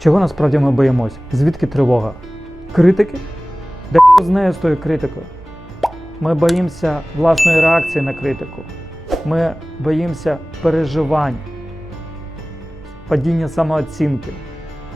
Чого насправді ми боїмось? Звідки тривога? Критики? Де з нею з тою критикою? Ми боїмося власної реакції на критику. Ми боїмося переживань, падіння самооцінки.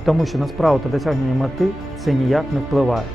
Тому що на справу та досягнення мети це ніяк не впливає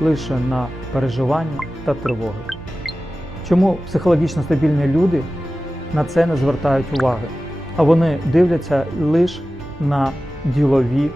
лише на переживання та тривоги. Чому психологічно стабільні люди на це не звертають уваги, а вони дивляться лише на ділові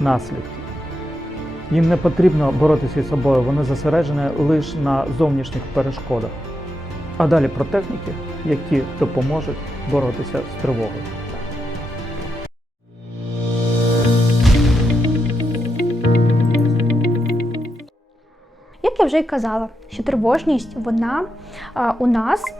наслідки. Їм не потрібно боротися із собою, вони зосереджені лише на зовнішніх перешкодах. А далі про техніки, які допоможуть боротися з тривогою. Як я вже й казала, що тривожність вона а, у нас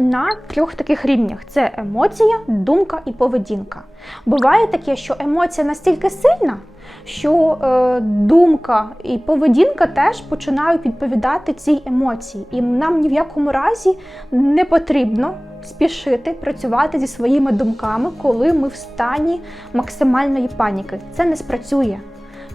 на трьох таких рівнях: це емоція, думка і поведінка. Буває таке, що емоція настільки сильна, що е, думка і поведінка теж починають відповідати цій емоції, і нам ні в якому разі не потрібно спішити працювати зі своїми думками, коли ми в стані максимальної паніки. Це не спрацює,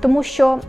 тому що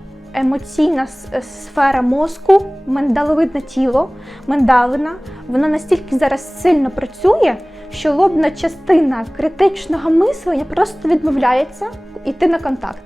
емоційна сфера мозку, миндаловидне тіло, миндалина, вона настільки зараз сильно працює, що лобна частина критичного мислення просто відмовляється йти на контакт.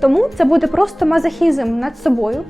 Тому це буде просто мазохізм над собою,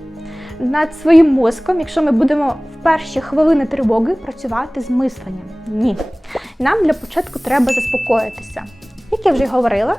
над своїм мозком, якщо ми будемо в перші хвилини тривоги працювати з мисленням. Ні. Нам для початку треба заспокоїтися. Як я вже говорила,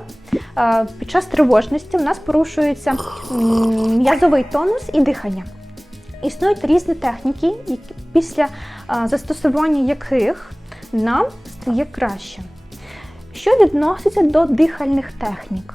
під час тривожності у нас порушується м'язовий тонус і дихання. Існують різні техніки, після застосування яких нам стає краще. Що відноситься до дихальних технік?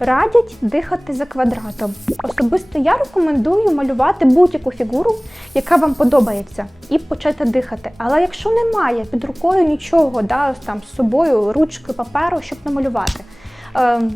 Радять дихати за квадратом. Особисто я рекомендую малювати будь-яку фігуру, яка вам подобається, і почати дихати. Але якщо немає під рукою нічого, да, там з собою ручки, паперу, щоб намалювати,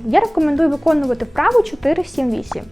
я рекомендую виконувати вправу 4-7-8.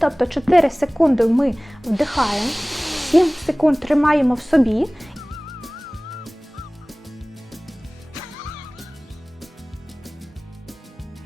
Тобто 4 секунди ми вдихаємо, 7 секунд тримаємо в собі.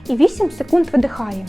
І 8 секунд видихаємо.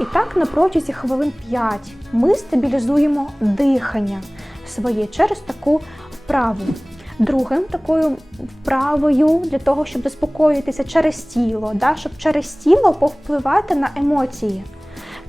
І так на протязі хвилин 5 ми стабілізуємо дихання своє через таку вправу. Другим такою вправою для того, щоб заспокоїтися через тіло, да, щоб через тіло повпливати на емоції.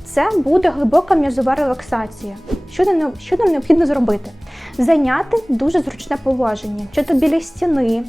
Це буде глибока м'язова релаксація. Що нам, що нам необхідно зробити? Зайняти дуже зручне положення, чи то біля стіни,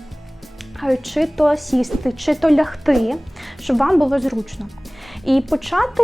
чи то сісти, чи то лягти, щоб вам було зручно. І почати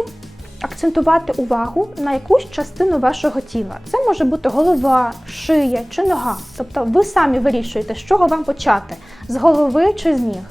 акцентувати увагу на якусь частину вашого тіла. Це може бути голова, шия чи нога. Тобто ви самі вирішуєте, з чого вам почати: з голови чи з ніг.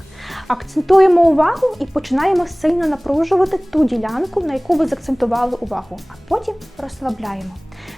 Акцентуємо увагу і починаємо сильно напружувати ту ділянку, на яку ви закцентували увагу, а потім розслабляємо.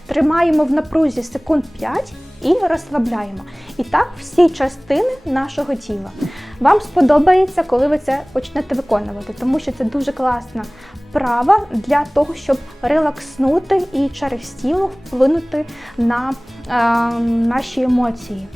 Тримаємо в напрузі секунд 5 і розслабляємо. І так всі частини нашого тіла. Вам сподобається, коли ви це почнете виконувати, тому що це дуже класна вправа для того, щоб релакснути і через тіло вплинути на е, наші емоції.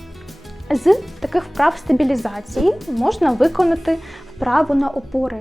З таких вправ стабілізації можна виконати вправу на опори.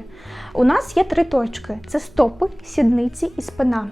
У нас є три точки: це стопи, сідниці і спина.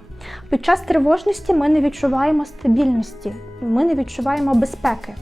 Під час тривожності ми не відчуваємо стабільності, ми не відчуваємо безпеки.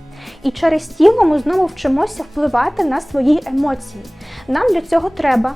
І через тіло ми знову вчимося впливати на свої емоції. Нам для цього треба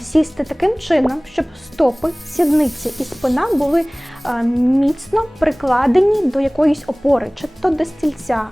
сісти таким чином, щоб стопи, сідниці і спина були е, міцно прикладені до якоїсь опори, чи то до стільця,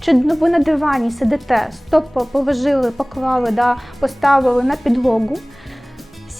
чи ну, ви на дивані сидите, стоп положили, поклали, да, поставили на підлогу.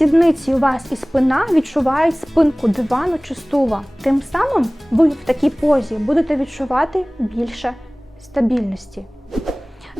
Сідниці у вас і спина відчувають спинку дивану чи стула. Тим самим ви в такій позі будете відчувати більше стабільності.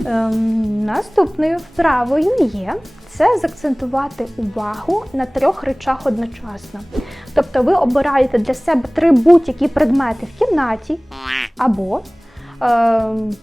Ем, наступною вправою є це закцентувати увагу на трьох речах одночасно. Тобто ви обираєте для себе три будь-які предмети в кімнаті або ем,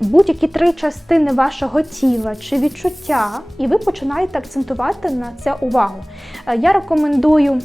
будь-які три частини вашого тіла чи відчуття, і ви починаєте акцентувати на це увагу. Е, Я рекомендую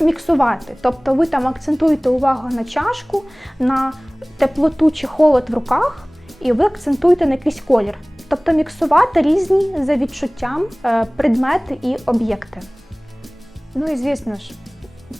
міксувати, тобто ви там акцентуєте увагу на чашку, на теплоту чи холод в руках, і ви акцентуєте на якийсь колір. Тобто міксувати різні за відчуттям е, предмети і об'єкти. Ну і звісно ж,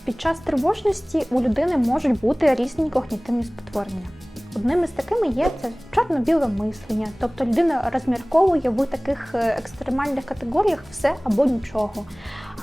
під час тривожності у людини можуть бути різні когнітивні спотворення. Одним із такими є це чорно-біле мислення, тобто людина розмірковує в таких е, екстремальних категоріях все або нічого.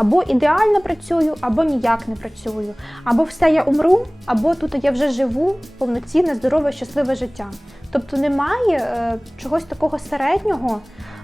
Або ідеально працюю, або ніяк не працюю, або все я умру, або тут я вже живу повноцінне, здорове, щасливе життя. Тобто немає е, чогось такого середнього.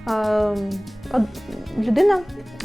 Е, людина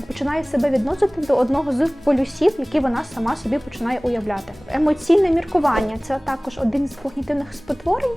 починає себе відносити до одного з полюсів, які вона сама собі починає уявляти. Емоційне міркування це також один з когнітивних спотворень.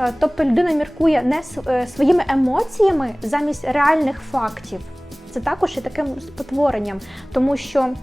Е, Тобто людина міркує не е, своїми емоціями замість реальних фактів. Це також є таким спотворенням, тому що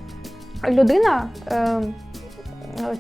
людина е,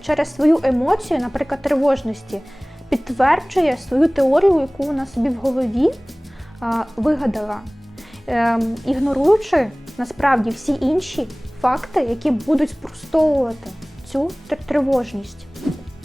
через свою емоцію, наприклад, тривожності, підтверджує свою теорію, яку вона собі в голові е, вигадала, е, ігноруючи насправді всі інші факти, які будуть спростовувати цю тривожність.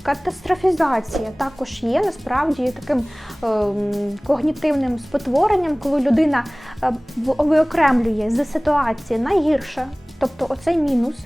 Катастрофізація також є насправді таким ем, когнітивним спотворенням, коли людина е, виокремлює з ситуації найгірше, тобто оцей мінус,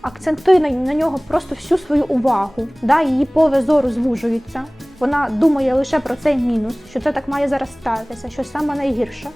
акцентує на нього просто всю свою увагу, да, її поле зору звужується. Вона думає лише про цей мінус, що це так має зараз статися, що саме найгірше,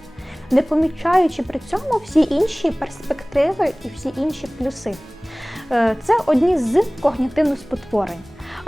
не помічаючи при цьому всі інші перспективи і всі інші плюси. Е, Це одні з когнітивних спотворень.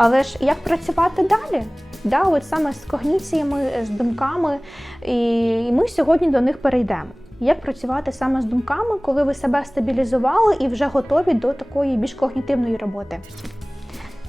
Але ж як працювати далі? Да, от саме з когніціями, з думками, і і ми сьогодні до них перейдемо. Як працювати саме з думками, коли ви себе стабілізували і вже готові до такої більш когнітивної роботи?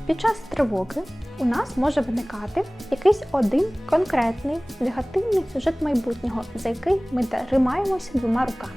Під час тривоги у нас може виникати якийсь один конкретний негативний сюжет майбутнього, за який ми тримаємося двома руками.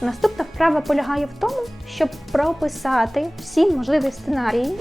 Наступна вправа полягає в тому, щоб прописати всі можливі сценарії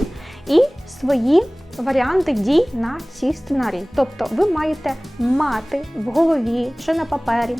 і свої варіанти дій на ці сценарії. Тобто ви маєте мати в голові чи на папері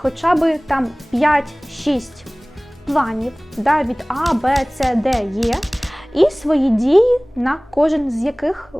хоча б там 5-6 планів да, від А, Б, С, Д, Е, і свої дії, на кожен з яких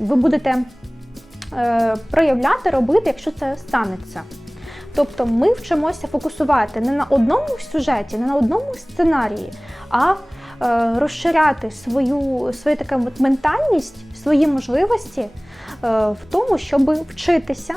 ви будете е, проявляти, робити, якщо це станеться. Тобто ми вчимося фокусувати не на одному сюжеті, не на одному сценарії, а розширяти свою, свою таку ментальність, свої можливості е, в тому, щоб вчитися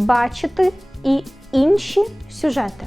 бачити і інші сюжети.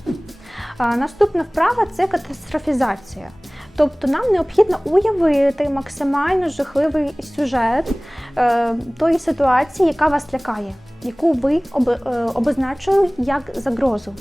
Наступна вправа це катастрофізація. Тобто нам необхідно уявити максимально жахливий сюжет е, тої ситуації, яка вас лякає, яку ви об, е, обозначили як загрозу.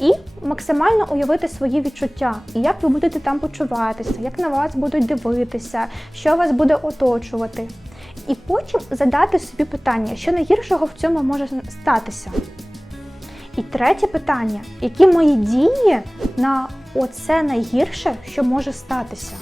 І максимально уявити свої відчуття, і як ви будете там почуватися, як на вас будуть дивитися, що вас буде оточувати. І потім задати собі питання, що найгіршого в цьому може статися. І третє питання: які мої дії на оце найгірше, що може статися?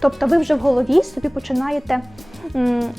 Тобто ви вже в голові собі починаєте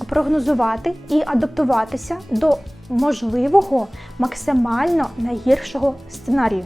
прогнозувати і адаптуватися до можливого максимально найгіршого сценарію.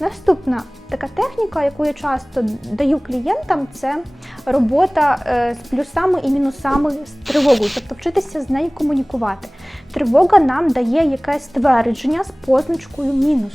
Наступна така техніка, яку я часто даю клієнтам, це робота е, з плюсами і мінусами з тривогою, тобто вчитися з нею комунікувати. Тривога нам дає якесь твердження з позначкою мінус,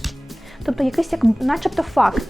тобто якийсь як начебто факт,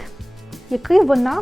який вона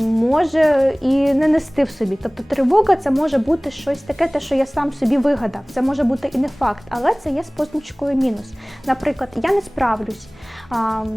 може і не нести в собі. Тобто тривога це може бути щось таке, те, що я сам собі вигадав. Це може бути і не факт, але це є з позначкою мінус. Наприклад, я не справлюсь,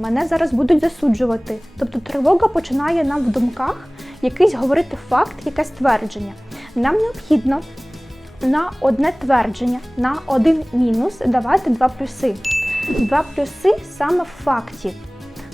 мене зараз будуть засуджувати. Тобто тривога починає нам в думках якийсь говорити факт, якесь твердження. Нам необхідно на одне твердження, на один мінус давати два плюси. Два плюси саме в факті.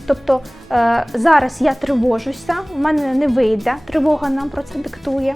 Тобто е, зараз я тривожуся, в мене не вийде, тривога нам про це диктує. Е,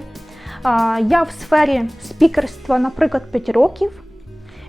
я в сфері спікерства, наприклад, 5 років.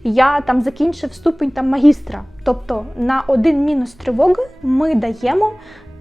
Я там закінчив ступень там магістра. Тобто на один мінус тривоги ми даємо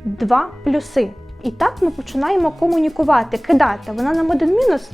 два плюси. І так ми починаємо комунікувати, кидати. Вона нам один мінус,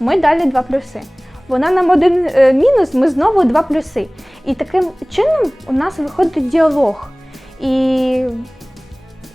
ми далі два плюси. Вона нам один е, мінус, ми знову два плюси. І таким чином у нас виходить діалог. І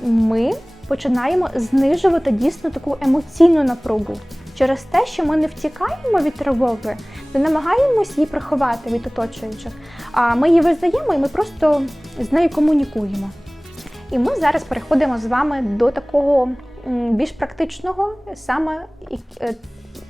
ми починаємо знижувати дійсно таку емоційну напругу. Через те, що ми не втікаємо від тривоги, не намагаємось її приховати від оточуючих, а ми її визнаємо і ми просто з нею комунікуємо. І ми зараз переходимо з вами до такого більш практичного, саме е,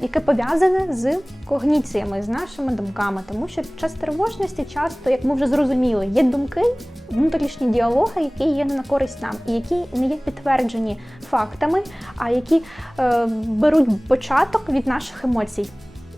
яке пов'язане з когніціями, з нашими думками. Тому що під час тривожності часто, як ми вже зрозуміли, є думки, внутрішні діалоги, які є не на користь нам, і які не є підтверджені фактами, а які е, беруть початок від наших емоцій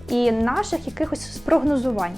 і наших якихось спрогнозувань.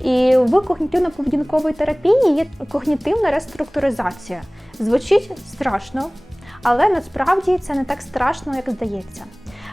І в когнітивно-поведінковій терапії є когнітивна реструктуризація. Звучить страшно, але насправді це не так страшно, як здається.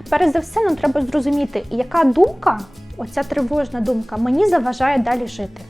Перш за все, нам треба зрозуміти, яка думка, оця тривожна думка, мені заважає далі жити.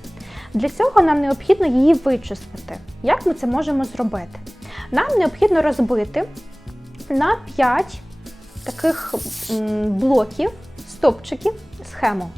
Для цього нам необхідно її вичислити. Як ми це можемо зробити? Нам необхідно розбити на 5 таких блоків, стопчиків схему.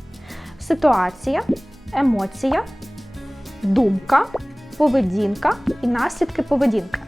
Ситуація, емоція, думка, поведінка і наслідки поведінки.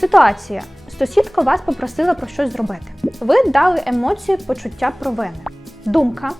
Ситуація. Сусідка вас попросила про щось зробити. Ви дали емоцію почуття провини. Думка.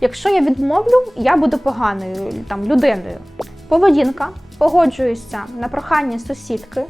Якщо я відмовлю, я буду поганою там, людиною. Поведінка. Погоджуюся на прохання сусідки.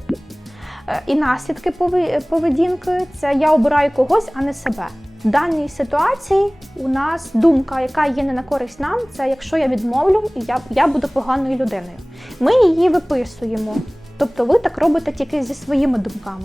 Е, І наслідки пове- поведінки це я обираю когось, а не себе. В даній ситуації у нас думка, яка є не на користь нам, це якщо я відмовлю, я, я буду поганою людиною. Ми її виписуємо. Тобто ви так робите тільки зі своїми думками.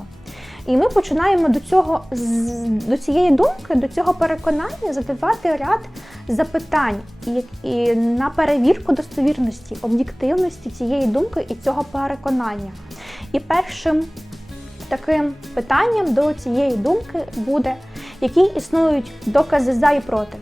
І ми починаємо до цього до цієї думки, до цього переконання задавати ряд запитань і, на перевірку достовірності, об'єктивності цієї думки і цього переконання. І першим таким питанням до цієї думки буде, які існують докази за і проти.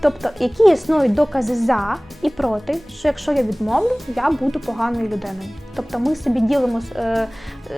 Тобто, які існують докази за і проти, що якщо я відмовлю, я буду поганою людиною. Тобто ми собі ділимо е,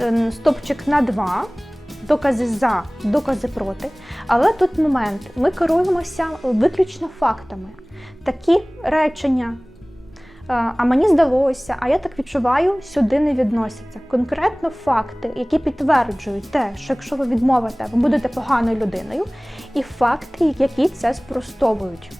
е, стопчик на два, докази за, докази проти. Але тут момент, ми керуємося виключно фактами. Такі речення, е, а мені здалося, а я так відчуваю, сюди не відносяться. Конкретно факти, які підтверджують те, що якщо ви відмовите, ви будете поганою людиною, і факти, які це спростовують.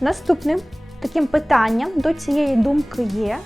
Наступним таким питанням до цієї думки є,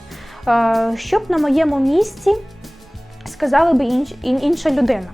що б на моєму місці сказала би інш, ін- інша людина.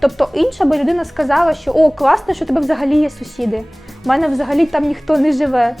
Тобто інша би людина сказала, що о, класно, що у тебе взагалі є сусіди. У мене взагалі там ніхто не живе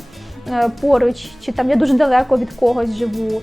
е, поруч, чи там я дуже далеко від когось живу.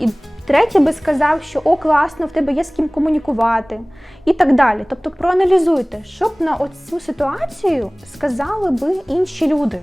І третій би сказав, що о, класно, в тебе є з ким комунікувати, і так далі. Тобто проаналізуйте, що б на цю ситуацію сказали би інші люди.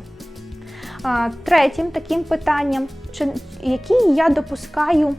Третім таким питанням, які я допускаю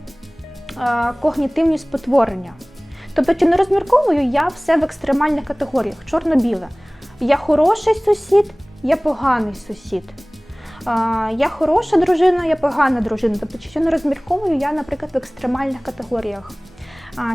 а, когнітивні спотворення. Тобто, чи не розмірковую я все в екстремальних категоріях, чорно-біле. Я хороший сусід, я поганий сусід. А, Я хороша дружина, я погана дружина. Тобто, чи не розмірковую я, наприклад, в екстремальних категоріях.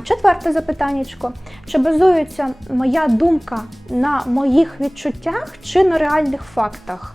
Четверте запитаннячко. Чи базується моя думка на моїх відчуттях чи на реальних фактах?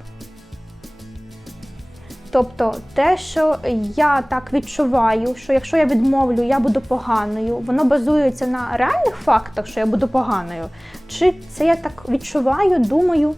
Тобто те, що я так відчуваю, що якщо я відмовлю, я буду поганою, воно базується на реальних фактах, що я буду поганою, чи це я так відчуваю, думаю,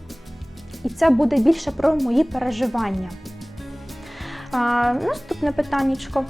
і це буде більше про мої переживання. А, наступне питаннячко.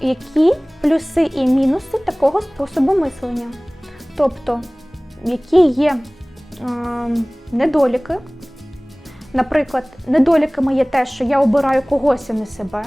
Які плюси і мінуси такого способу мислення? Тобто, які є е, недоліки, Наприклад, недоліками є те, що я обираю когось, а не себе.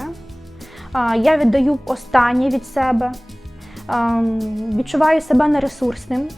Я віддаю останнє від себе, відчуваю себе нересурсним.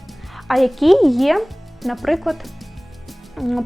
А які є, наприклад,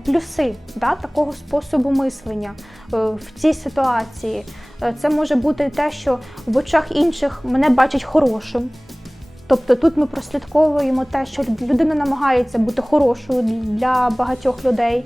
плюси да, такого способу мислення е, в цій ситуації? Е, Це може бути те, що в очах інших мене бачать хорошим. Тобто тут ми прослідковуємо те, що людина намагається бути хорошою для багатьох людей.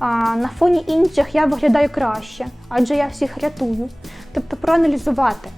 На фоні інших я виглядаю краще, адже я всіх рятую. Тобто проаналізувати,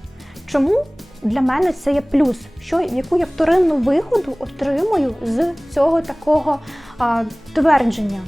чому для мене це є плюс, що, яку я вторинну вигоду отримую з цього такого а, твердження.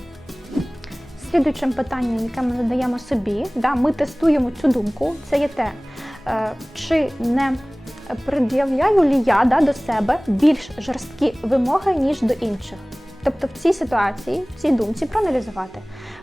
Слідуючим питанням, яке ми задаємо собі, да, ми тестуємо цю думку, це є те, е, чи не пред'являю лі я да, до себе більш жорсткі вимоги, ніж до інших. Тобто в цій ситуації, в цій думці проаналізувати,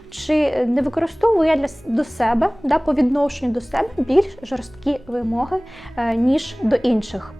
чи не використовую я для, до себе да, по відношенню до себе більш жорсткі вимоги, е, ніж до інших.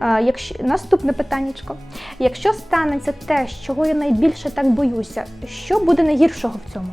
Е, Якщо наступне питаннячко. Якщо станеться те, чого я найбільше так боюся, що буде найгіршого в цьому?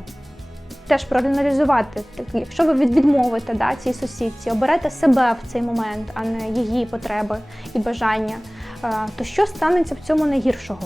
Теж проаналізувати. Якщо ви відмовите да, цій сусідці, оберете себе в цей момент, а не її потреби і бажання, е, то що станеться в цьому найгіршого?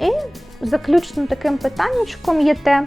І заключним таким питаннячком є те,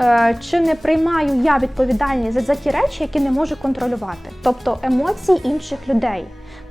е, чи не приймаю я відповідальність за, ті речі, які не можу контролювати, тобто емоції інших людей.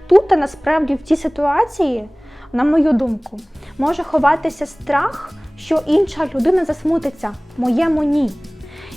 Тут насправді в цій ситуації, на мою думку, може ховатися страх, що інша людина засмутиться, моєму ні.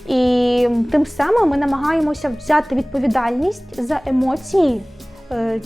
І тим самим ми намагаємося взяти відповідальність за емоції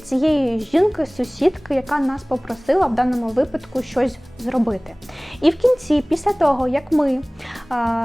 цієї жінки, сусідки, яка нас попросила в даному випадку щось зробити. І в кінці, після того, як ми е,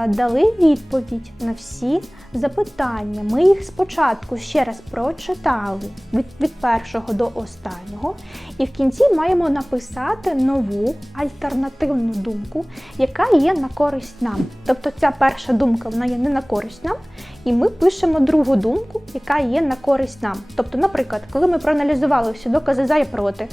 дали відповідь на всі запитання, ми їх спочатку ще раз прочитали від, від першого до останнього, і в кінці маємо написати нову альтернативну думку, яка є на користь нам. Тобто ця перша думка вона є не на користь нам, і ми пишемо другу думку, яка є на користь нам. Тобто, наприклад, коли ми проаналізували всі докази за і проти,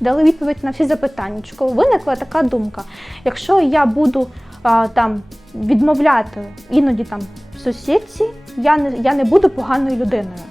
дали відповідь на всі запитання, виникла така думка: якщо я буду а, там відмовляти іноді там сусідці, я не, я не буду поганою людиною.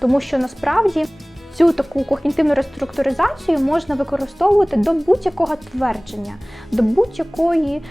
Тому що насправді цю таку когнітивну реструктуризацію можна використовувати до будь-якого твердження, до будь-якої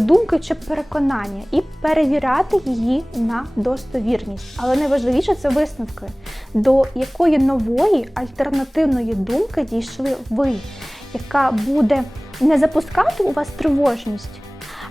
думки чи переконання і перевіряти її на достовірність. Але найважливіше це висновки, до якої нової альтернативної думки дійшли ви, яка буде не запускати у вас тривожність,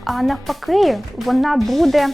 а навпаки, вона буде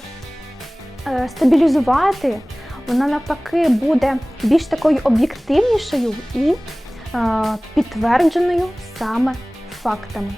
е, стабілізувати, вона навпаки буде більш такою об'єктивнішою і е, підтвердженою саме фактами.